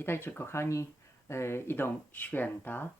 Witajcie kochani, e, idą święta,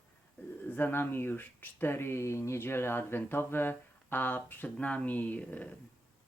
za nami już cztery niedziele adwentowe, a przed nami e,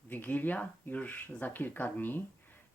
Wigilia już za kilka dni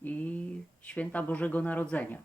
i święta Bożego Narodzenia.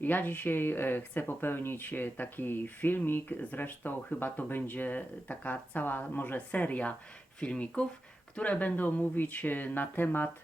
Ja dzisiaj e, chcę popełnić taki filmik, zresztą chyba to będzie taka cała może seria filmików, które będą mówić na temat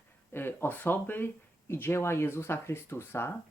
osoby i dzieła Jezusa Chrystusa.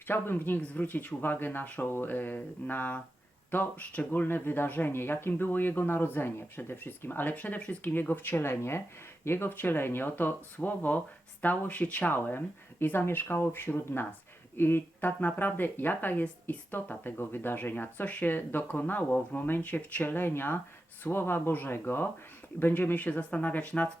Chciałbym w nich zwrócić uwagę naszą e, na to szczególne wydarzenie, jakim było Jego narodzenie przede wszystkim, ale przede wszystkim Jego wcielenie. Jego wcielenie, oto Słowo stało się ciałem i zamieszkało wśród nas. I tak naprawdę jaka jest istota tego wydarzenia, co się dokonało w momencie wcielenia Słowa Bożego. Będziemy się zastanawiać nad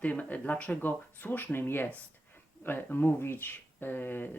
tym, dlaczego słusznym jest e, mówić e,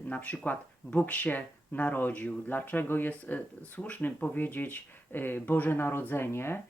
na przykład Bóg się narodził, dlaczego jest e, słusznym powiedzieć e, Boże Narodzenie.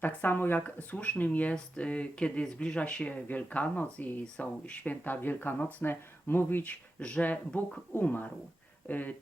Tak samo jak słusznym jest, y, kiedy zbliża się Wielkanoc i są święta wielkanocne, mówić, że Bóg umarł.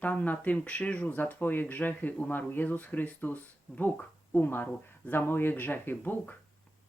Tam na tym krzyżu za Twoje grzechy umarł Jezus Chrystus. Bóg umarł za moje grzechy. Bóg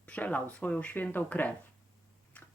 przelał swoją świętą krew.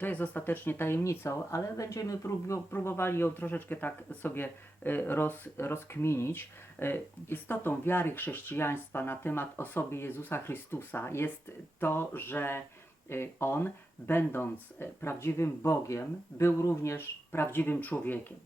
To jest ostatecznie tajemnicą, ale będziemy prób- próbowali ją troszeczkę tak sobie y, roz, rozkminić. Y, Istotą wiary chrześcijaństwa na temat osoby Jezusa Chrystusa jest to, że y, On, będąc prawdziwym Bogiem, był również prawdziwym człowiekiem.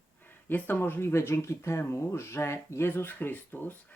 Jest to możliwe dzięki temu, że Jezus Chrystus,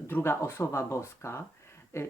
druga osoba boska,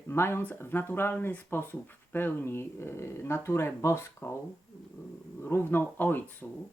mając w naturalny sposób pełni y, naturę boską, y, równą Ojcu,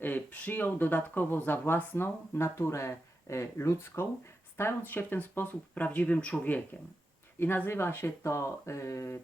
y, przyjął dodatkowo za własną naturę ludzką, stając się w ten sposób prawdziwym człowiekiem. I nazywa się to,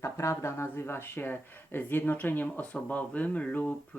ta prawda nazywa się zjednoczeniem osobowym lub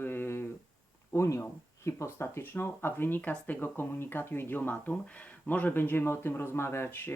unią hipostatyczną, a wynika z tego komunikatu idiomatum. Może będziemy o tym rozmawiać,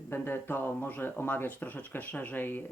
będę to może omawiać troszeczkę szerzej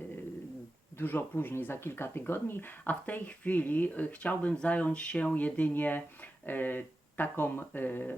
dużo później, za kilka tygodni, a w tej chwili y, chciałbym zająć się jedynie y, taką y,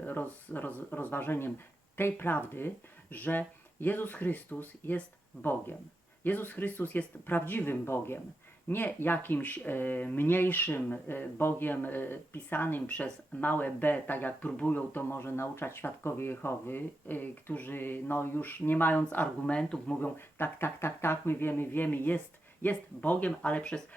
roz, roz, rozważeniem tej prawdy, że Jezus Chrystus jest Bogiem. Jezus Chrystus jest prawdziwym Bogiem, nie jakimś mniejszym Bogiem pisanym przez małe b, tak jak próbują to może nauczać świadkowie Jehowy, którzy no już nie mając argumentów mówią tak, tak, tak, tak, my wiemy, wiemy, jest, jest Bogiem, ale przez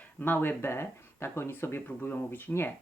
małe b, tak oni sobie próbują mówić. Nie.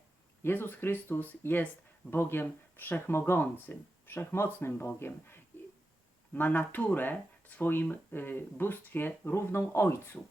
Jezus Chrystus jest Bogiem wszechmogącym, wszechmocnym Bogiem ma naturę w swoim y, bóstwie równą Ojcu.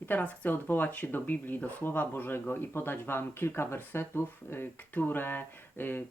I teraz chcę odwołać się do Biblii, do Słowa Bożego i podać Wam kilka wersetów, y, które y,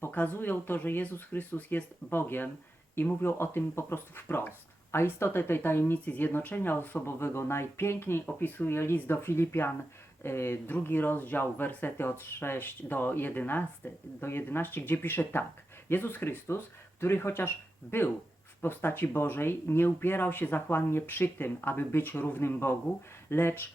pokazują to, że Jezus Chrystus jest Bogiem i mówią o tym po prostu wprost. A istotę tej tajemnicy zjednoczenia osobowego najpiękniej opisuje list do Filipian, y, drugi rozdział, wersety od 6 do 11, do 11, gdzie pisze tak. Jezus Chrystus, który chociaż był postaci Bożej, nie upierał się zachłannie przy tym, aby być równym Bogu, lecz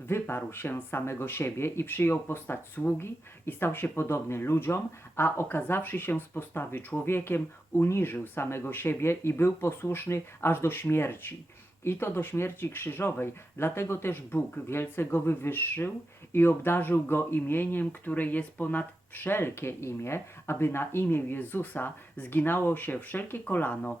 wyparł się samego siebie i przyjął postać sługi i stał się podobny ludziom, a okazawszy się z postawy człowiekiem, uniżył samego siebie i był posłuszny aż do śmierci. I to do śmierci krzyżowej. Dlatego też Bóg wielce go wywyższył i obdarzył go imieniem, które jest ponad wszelkie imię, aby na imię Jezusa zginało się wszelkie kolano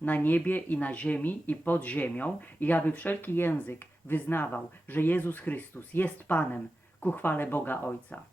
na niebie i na ziemi i pod ziemią, i aby wszelki język wyznawał, że Jezus Chrystus jest Panem ku chwale Boga Ojca.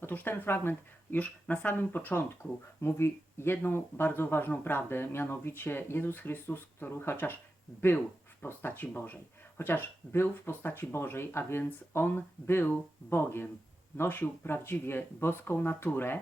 Otóż ten fragment już na samym początku mówi jedną bardzo ważną prawdę, mianowicie Jezus Chrystus, który chociaż był w postaci Bożej, chociaż był w postaci Bożej, a więc On był Bogiem, nosił prawdziwie boską naturę,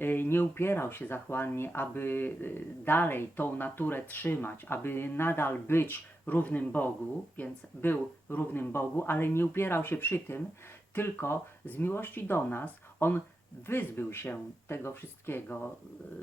y, nie upierał się zachłannie, aby y, dalej tą naturę trzymać, aby nadal być równym Bogu, więc był równym Bogu, ale nie upierał się przy tym, tylko z miłości do nas On wyzbył się tego wszystkiego,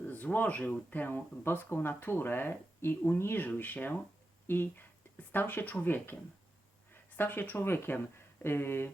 y, złożył tę boską naturę i uniżył się i stał się człowiekiem. Stał się człowiekiem. y,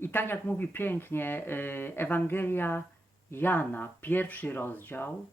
I tak jak mówi pięknie y, Ewangelia Jana, pierwszy rozdział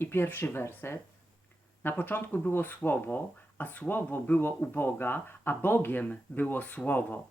i pierwszy werset, Na początku było Słowo, a Słowo było u Boga, a Bogiem było Słowo.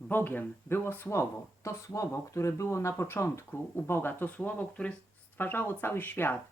Bogiem było Słowo. To Słowo, które było na początku u Boga, to Słowo, które stwarzało cały świat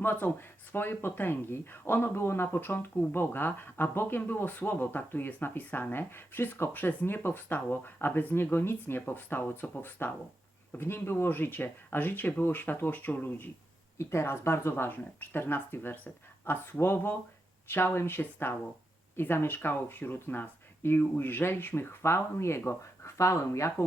mocą swojej potęgi. Ono było na początku u Boga, a Bogiem było Słowo, tak tu jest napisane. Wszystko przez nie powstało, a bez niego nic nie powstało, co powstało. W nim było życie, a życie było światłością ludzi. I teraz bardzo ważne, czternasty werset. A Słowo ciałem się stało i zamieszkało wśród nas. I ujrzeliśmy chwałę Jego, chwałę, jaką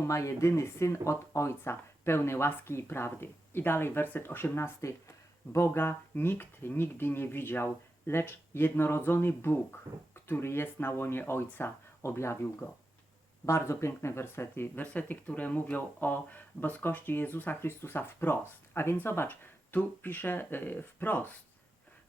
ma jedyny Syn od Ojca, pełny łaski i prawdy. I dalej werset 18. Boga nikt nigdy nie widział, lecz jednorodzony Bóg, który jest na łonie Ojca, objawił Go. Bardzo piękne wersety, wersety, które mówią o boskości Jezusa Chrystusa wprost. A więc zobacz, tu pisze y, wprost,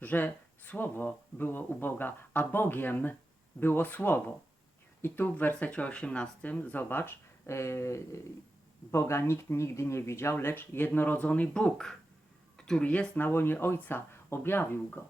że Słowo było u Boga, a Bogiem było Słowo. I tu w wersecie 18 zobacz, yy, Boga nikt nigdy nie widział, lecz jednorodzony Bóg, który jest na łonie Ojca, objawił Go.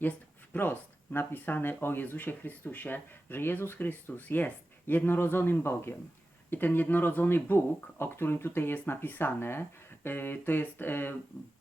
Jest wprost napisane o Jezusie Chrystusie, że Jezus Chrystus jest jednorodzonym Bogiem. I ten jednorodzony Bóg, o którym tutaj jest napisane, yy, to jest yy,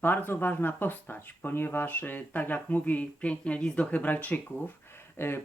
bardzo ważna postać, ponieważ, yy, tak jak mówi pięknie list do Hebrajczyków,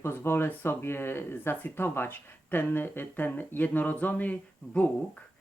pozwolę sobie zacytować, ten, ten jednorodzony Bóg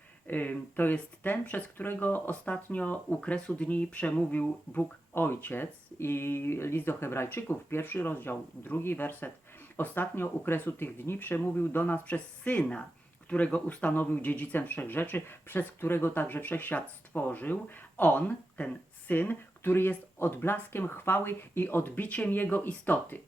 to jest ten, przez którego ostatnio u kresu dni przemówił Bóg Ojciec i list do Hebrajczyków, pierwszy rozdział, drugi werset. Ostatnio u kresu tych dni przemówił do nas przez Syna, którego ustanowił dziedzicem wszech rzeczy, przez którego także wszechświat stworzył. On, ten Syn, który jest odblaskiem chwały i odbiciem Jego istoty.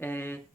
E,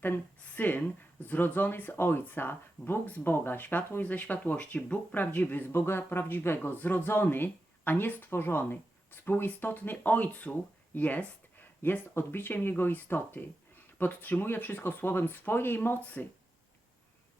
ten syn zrodzony z Ojca, Bóg z Boga, światłość ze światłości, Bóg prawdziwy z Boga prawdziwego, zrodzony, a nie stworzony, współistotny Ojcu jest, jest odbiciem Jego istoty. Podtrzymuje wszystko słowem swojej mocy.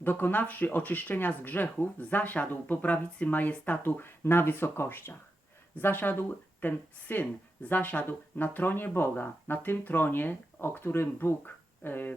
Dokonawszy oczyszczenia z grzechów, zasiadł po prawicy majestatu na wysokościach. Zasiadł ten syn, zasiadł na tronie Boga, na tym tronie, o którym Bóg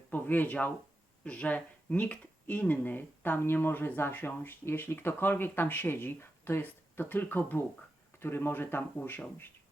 powiedział, że nikt inny tam nie może zasiąść. Jeśli ktokolwiek tam siedzi, to jest to tylko Bóg, który może tam usiąść.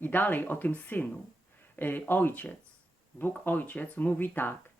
I dalej o tym synu. E, Ojciec, Bóg Ojciec mówi tak,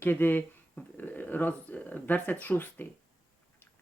kiedy e, roz, werset szósty.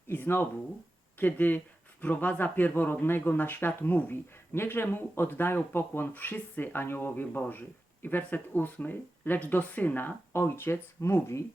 I znowu, kiedy wprowadza pierworodnego na świat, mówi: Niechże mu oddają pokłon wszyscy aniołowie Boży. I werset ósmy, lecz do syna ojciec mówi: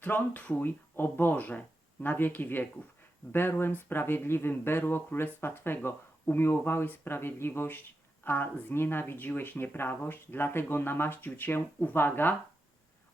Tron twój, o Boże, na wieki wieków. Berłem sprawiedliwym, berło królestwa twego, umiłowałeś sprawiedliwość, a znienawidziłeś nieprawość, dlatego namaścił cię, uwaga,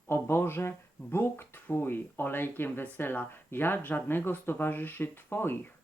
o Boże, Bóg Twój olejkiem wesela, jak żadnego z towarzyszy Twoich.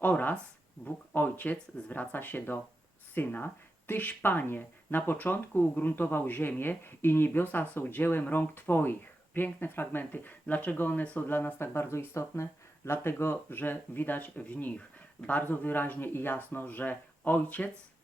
Oraz Bóg Ojciec zwraca się do Syna. Tyś, Panie, na początku ugruntował ziemię i niebiosa są dziełem rąk Twoich. Piękne fragmenty. Dlaczego one są dla nas tak bardzo istotne? Dlatego, że widać w nich bardzo wyraźnie i jasno, że Ojciec,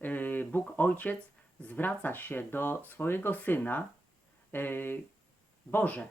yy, Bóg Ojciec zwraca się do swojego Syna, yy, Boże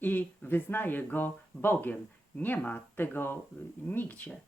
i wyznaje go Bogiem. Nie ma tego y, nigdzie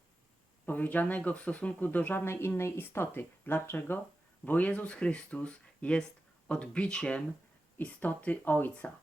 powiedzianego w stosunku do żadnej innej istoty. Dlaczego? Bo Jezus Chrystus jest odbiciem istoty Ojca.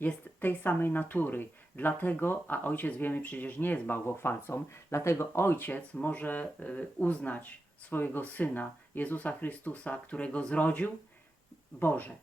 Jest tej samej natury. Dlatego, a Ojciec wiemy przecież nie jest bałwochwalcą, dlatego Ojciec może y, uznać swojego Syna, Jezusa Chrystusa, którego zrodził, Boże.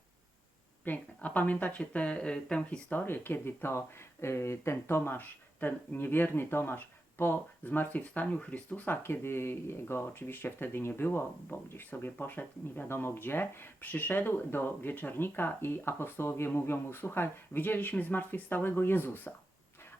Piękne. A pamiętacie te, y, tę historię, kiedy to y, ten Tomasz, ten niewierny Tomasz po zmartwychwstaniu Chrystusa, kiedy jego oczywiście wtedy nie było, bo gdzieś sobie poszedł nie wiadomo gdzie, przyszedł do wieczernika i apostołowie mówią mu, słuchaj, widzieliśmy zmartwychwstałego Jezusa.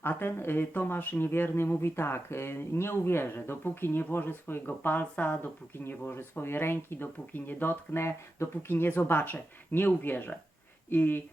A ten y, Tomasz niewierny mówi tak, y, nie uwierzę, dopóki nie włożę swojego palca, dopóki nie włożę swojej ręki, dopóki nie dotknę, dopóki nie zobaczę, nie uwierzę. I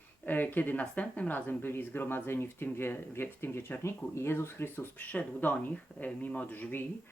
kiedy następnym razem byli zgromadzeni w tym, wie, w tym wieczorniku i Jezus Chrystus przyszedł do nich e, mimo drzwi,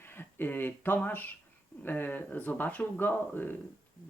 e, Tomasz e, zobaczył go, e,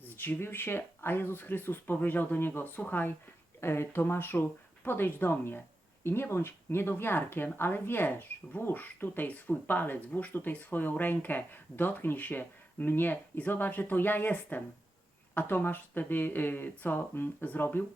zdziwił się, a Jezus Chrystus powiedział do niego: Słuchaj, e, Tomaszu, podejdź do mnie i nie bądź niedowiarkiem, ale wierz, włóż tutaj swój palec, włóż tutaj swoją rękę, dotknij się mnie i zobacz, że to ja jestem. A Tomasz wtedy co mm, zrobił?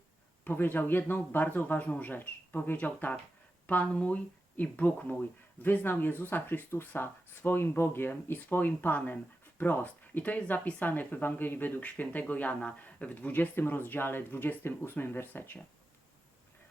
Powiedział jedną bardzo ważną rzecz. Powiedział tak: Pan mój i Bóg mój. Wyznał Jezusa Chrystusa swoim Bogiem i swoim Panem wprost. I to jest zapisane w Ewangelii według świętego Jana w 20 rozdziale, 28 wersecie.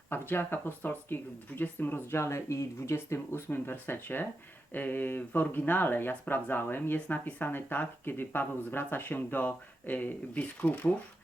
A w dziejach apostolskich w 20 rozdziale i 28 wersecie yy, w oryginale, ja sprawdzałem, jest napisane tak, kiedy Paweł zwraca się do yy, biskupów,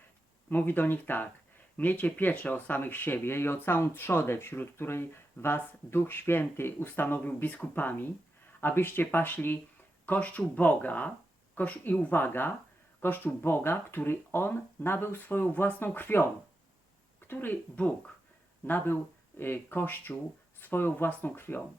mówi do nich tak. Miejcie pieczę o samych siebie i o całą trzodę, wśród której was Duch Święty ustanowił biskupami, abyście paśli Kościół Boga, i uwaga, Kościół Boga, który On nabył swoją własną krwią który Bóg nabył y, Kościół swoją własną krwią.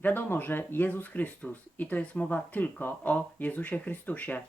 Wiadomo, że Jezus Chrystus, i to jest mowa tylko o Jezusie Chrystusie,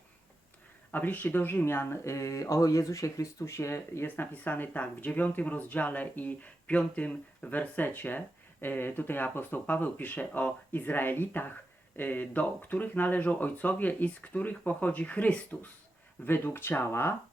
a w liście do Rzymian y, o Jezusie Chrystusie jest napisane tak, w dziewiątym rozdziale i piątym wersecie, y, tutaj apostoł Paweł pisze o Izraelitach, y, do których należą ojcowie i z których pochodzi Chrystus według ciała,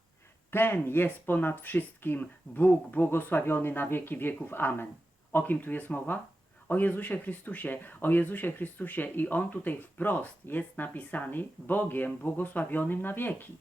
ten jest ponad wszystkim Bóg błogosławiony na wieki wieków. Amen. O kim tu jest mowa? O Jezusie Chrystusie. O Jezusie Chrystusie i On tutaj wprost jest napisany Bogiem błogosławionym na wieki.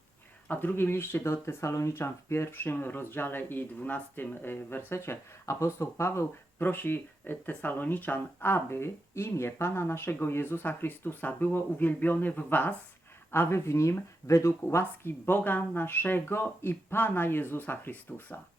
A w drugim liście do Tesaloniczan w pierwszym rozdziale i dwunastym e, wersecie apostoł Paweł prosi e, Tesaloniczan, aby imię Pana naszego Jezusa Chrystusa było uwielbione w was, a wy w nim według łaski Boga naszego i Pana Jezusa Chrystusa.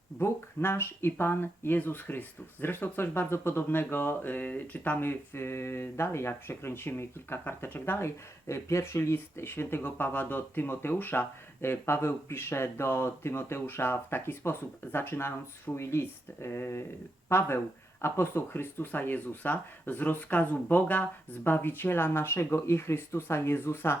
Bóg nasz i Pan Jezus Chrystus. Zresztą coś bardzo podobnego y, czytamy w, y, dalej, jak przekręcimy kilka karteczek dalej. Y, pierwszy list świętego Pawła do Tymoteusza. Y, Paweł pisze do Tymoteusza w taki sposób, zaczynając swój list. Y, Paweł, apostoł Chrystusa Jezusa, z rozkazu Boga, Zbawiciela naszego i Chrystusa Jezusa,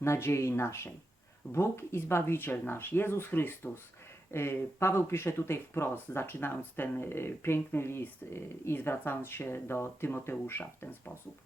nadziei naszej. Bóg i Zbawiciel nasz, Jezus Chrystus. Y, Paweł pisze tutaj wprost, zaczynając ten y, piękny list y, i zwracając się do Tymoteusza w ten sposób.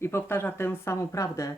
I powtarza tę samą prawdę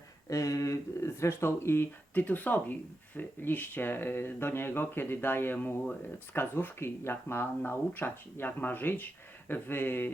zresztą i Tytusowi w liście do niego, kiedy daje mu wskazówki, jak ma nauczać, jak ma żyć w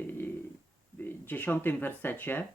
dziesiątym wersecie,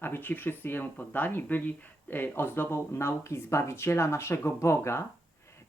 aby ci wszyscy jemu poddani byli ozdobą nauki Zbawiciela naszego Boga,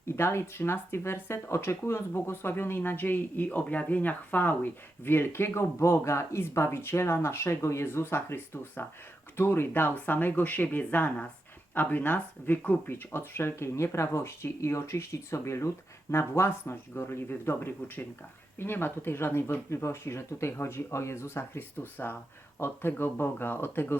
i dalej trzynasty werset, oczekując błogosławionej nadziei i objawienia chwały wielkiego Boga i Zbawiciela naszego Jezusa Chrystusa, który dał samego siebie za nas, aby nas wykupić od wszelkiej nieprawości i oczyścić sobie lud na własność gorliwy w dobrych uczynkach. I nie ma tutaj żadnej wątpliwości, że tutaj chodzi o Jezusa Chrystusa, o tego Boga, o tego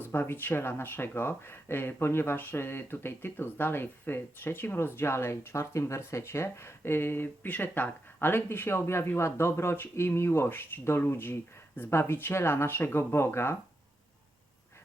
Zbawiciela naszego, y, ponieważ y, tutaj Tytus dalej w trzecim rozdziale i czwartym wersecie y, pisze tak, ale gdy się objawiła dobroć i miłość do ludzi, Zbawiciela naszego Boga,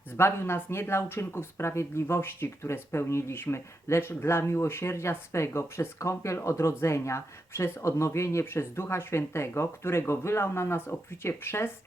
Zbawił nas nie dla uczynków sprawiedliwości, które spełniliśmy, lecz dla miłosierdzia swego przez kąpiel odrodzenia, przez odnowienie przez Ducha Świętego, którego wylał na nas obficie przez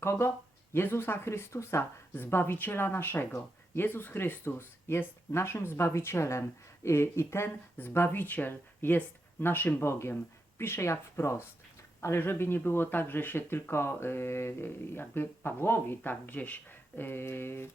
kogo? Jezusa Chrystusa, Zbawiciela naszego. Jezus Chrystus jest naszym Zbawicielem i, i ten Zbawiciel jest naszym Bogiem. Pisze jak wprost. Ale żeby nie było tak, że się tylko y, jakby Pawłowi tak gdzieś y,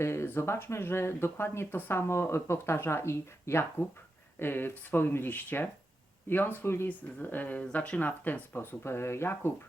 y, zobaczmy, że dokładnie to samo powtarza i Jakub y, w swoim liście. I on swój list y, zaczyna w ten sposób. Y, Jakub, y,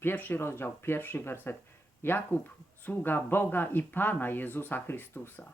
pierwszy rozdział, pierwszy werset. Jakub, sługa Boga i Pana Jezusa Chrystusa.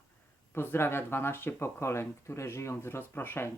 Pozdrawia 12 pokoleń, które żyją w rozproszeniu.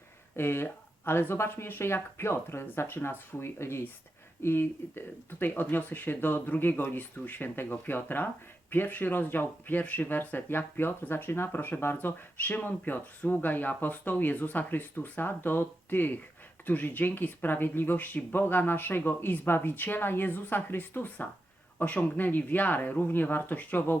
Y, Ale zobaczmy jeszcze, jak Piotr zaczyna swój list. I y, tutaj odniosę się do drugiego listu świętego Piotra. Pierwszy rozdział, pierwszy werset. Jak Piotr zaczyna? Proszę bardzo. Szymon Piotr, sługa i apostoł Jezusa Chrystusa, do tych, którzy dzięki sprawiedliwości Boga naszego i Zbawiciela Jezusa Chrystusa osiągnęli wiarę równie wartościową,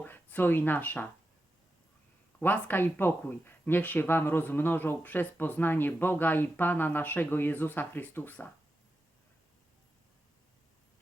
co i nasza. Łaska i pokój niech się Wam rozmnożą przez poznanie Boga i Pana naszego Jezusa Chrystusa.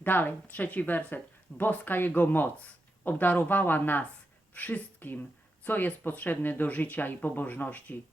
Dalej, trzeci werset. Boska Jego moc obdarowała nas wszystkim, co jest potrzebne do życia i pobożności,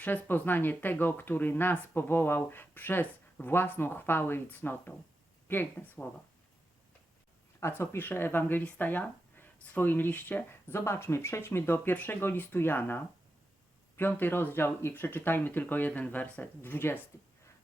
przez poznanie tego, który nas powołał przez własną chwałę i cnotą. Piękne słowa. A co pisze ewangelista Jan w swoim liście? Zobaczmy, przejdźmy do pierwszego listu Jana, piąty rozdział i przeczytajmy tylko jeden werset, dwudziesty.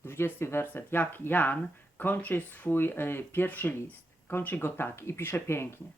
Dwudziesty werset. Jak Jan kończy swój e, pierwszy list, kończy go tak i pisze pięknie.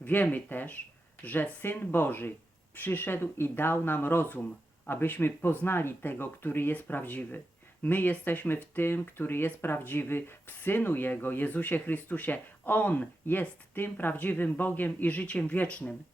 Wiemy też, że Syn Boży przyszedł i dał nam rozum, abyśmy poznali tego, który jest prawdziwy. My jesteśmy w tym, który jest prawdziwy, w Synu Jego, Jezusie Chrystusie. On jest tym prawdziwym Bogiem i życiem wiecznym.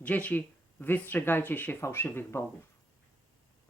Dzieci, wystrzegajcie się fałszywych bogów.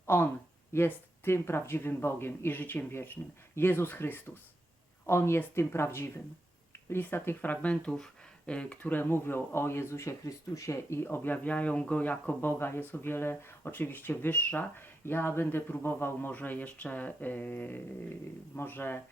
On jest tym prawdziwym Bogiem i życiem wiecznym. Jezus Chrystus. On jest tym prawdziwym. Lista tych fragmentów, y, które mówią o Jezusie Chrystusie i objawiają Go jako Boga jest o wiele oczywiście wyższa. Ja będę próbował może jeszcze y, może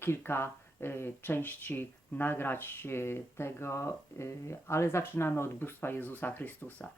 kilka y, części nagrać tego, ale zaczynamy od bóstwa Jezusa Chrystusa.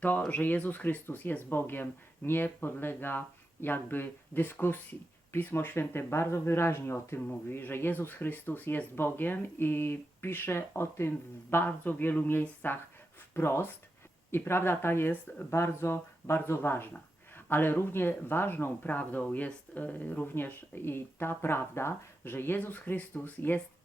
To, że Jezus Chrystus jest Bogiem, nie podlega jakby dyskusji. Pismo Święte bardzo wyraźnie o tym mówi, że Jezus Chrystus jest Bogiem i pisze o tym w bardzo wielu miejscach wprost. I prawda ta jest bardzo, bardzo ważna. Ale równie ważną prawdą jest e, również i ta prawda, że Jezus Chrystus jest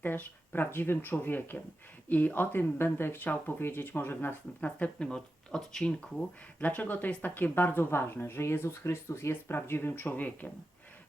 też prawdziwym człowiekiem. I o tym będę chciał powiedzieć może w, nas, w następnym od, odcinku. Dlaczego to jest takie bardzo ważne, że Jezus Chrystus jest prawdziwym człowiekiem?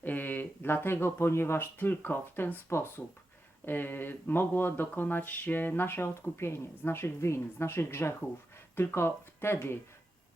Y, dlatego, ponieważ tylko w ten sposób y, mogło dokonać się nasze odkupienie z naszych win, z naszych grzechów. Tylko wtedy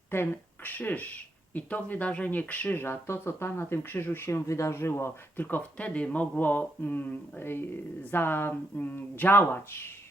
ten krzyż i to wydarzenie krzyża, to co tam na tym krzyżu się wydarzyło, tylko wtedy mogło mm, y, zadziałać,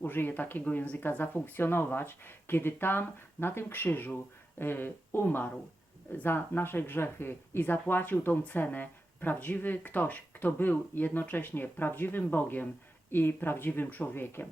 użyję takiego języka, zafunkcjonować, kiedy tam na tym krzyżu y, umarł za nasze grzechy i zapłacił tą cenę prawdziwy ktoś, kto był jednocześnie prawdziwym Bogiem i prawdziwym człowiekiem.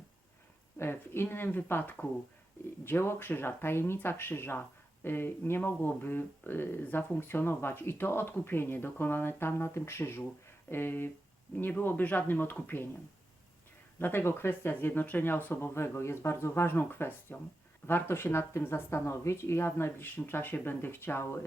E, W innym wypadku y, dzieło krzyża, tajemnica krzyża y, nie mogłoby zafunkcjonować i to odkupienie dokonane tam na tym krzyżu nie byłoby żadnym odkupieniem. Dlatego kwestia zjednoczenia osobowego jest bardzo ważną kwestią. Warto się nad tym zastanowić i ja w najbliższym czasie będę chciał y,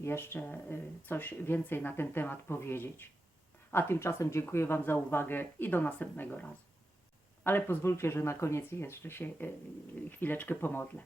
jeszcze y, coś więcej na ten temat powiedzieć. A tymczasem dziękuję Wam za uwagę i do następnego razu. Ale pozwólcie, że na koniec jeszcze się y, chwileczkę pomodlę.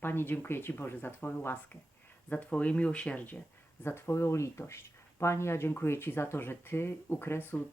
Panie, dziękuję Ci Boże za Twoją łaskę, za Twoje miłosierdzie, za Twoją litość. Panie, ja dziękuję Ci za to, że Ty u kresu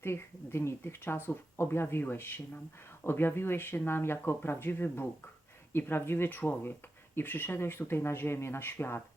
tych dni, tych czasów objawiłeś się nam. Objawiłeś się nam jako prawdziwy Bóg i prawdziwy człowiek i przyszedłeś tutaj na ziemię, na świat,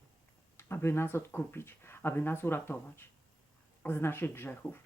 aby nas odkupić, aby nas uratować z naszych grzechów.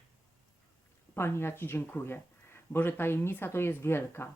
Panie, ja Ci dziękuję. Boże, tajemnica to jest wielka,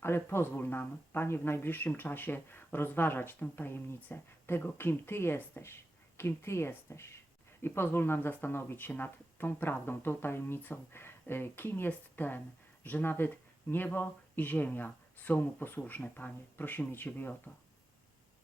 ale pozwól nam, Panie, w najbliższym czasie rozważać tę tajemnicę tego, kim Ty jesteś, kim Ty jesteś. I pozwól nam zastanowić się nad tą prawdą, tą tajemnicą, y, kim jest ten, że nawet niebo i ziemia są Mu posłuszne, Panie. Prosimy Ciebie o to.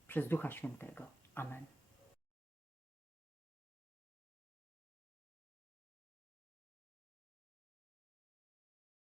Przez Ducha Świętego. Amen.